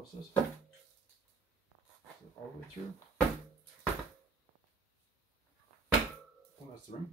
process. So all the way through. Oh, that's the rim.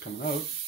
Coming out.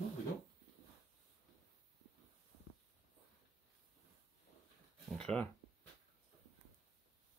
There we go. Okay.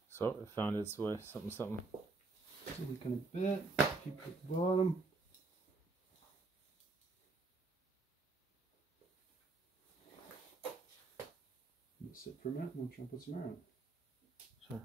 So it found its way, something, something. So we can a bit, keep it at the bottom. Sit for a minute and then try and put some air on it.